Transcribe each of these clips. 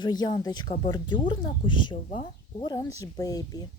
Трояндочка бордюрна, кущова, оранж бебі.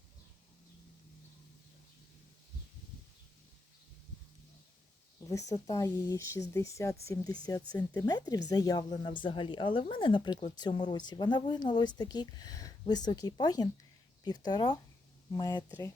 Висота її 60-70 см заявлена взагалі, але в мене, наприклад, в цьому році вона вигнала ось такий високий пагін півтора метри.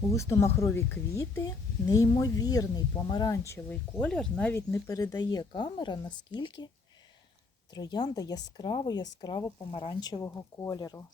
Густо-махрові квіти, неймовірний помаранчевий колір, навіть не передає камера, наскільки троянда яскраво яскраво помаранчевого кольору.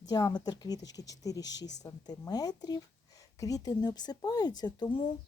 Діаметр квіточки 4-6 см. Квіти не обсипаються, тому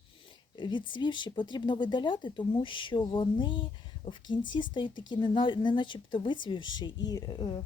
відсвівши потрібно видаляти, тому що вони в кінці стають такі не, на- начебто вицвівши і е,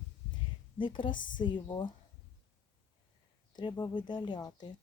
некрасиво. Треба видаляти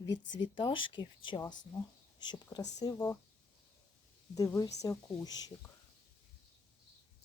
від цвіташки вчасно, щоб красиво дивився кущик.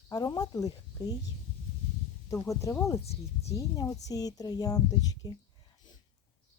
Аромат легкий, довготривале цвітіння у цієї трояндочки,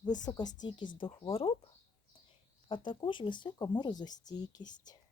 висока стійкість до хвороб, а також висока морозостійкість.